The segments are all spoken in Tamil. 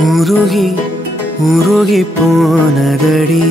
உருகி உருகி போனதடி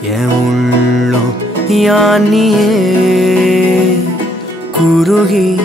என் உள்ளம் யானியே. குருகி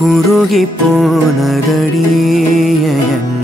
குருகி போனதடி என்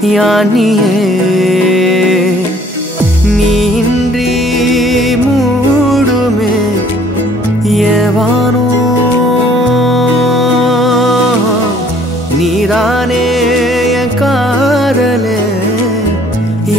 யானியே.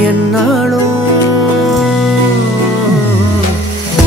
என்னாலும்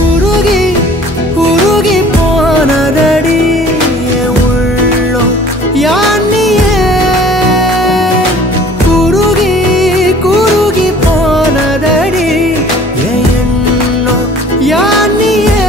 உருகி உருகி போனதடி என் உள்ளம் யானியே குருகி குருகி போனதடி என் எண்ணம் யானியே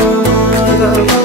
யாரோ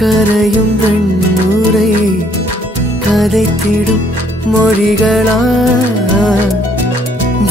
கரையும் வெண்ணுரை கதைத்திடும் மொழிகளா?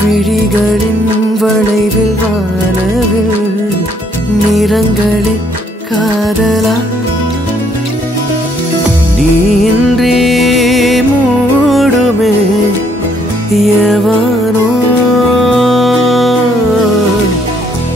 விழிகளின் வளைவில் வானவில் நிறங்களில் காதலா? நீன்றே மூடுமே எவனோ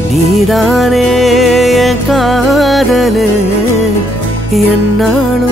நீதானே என் காதலே ఎన్నాళూ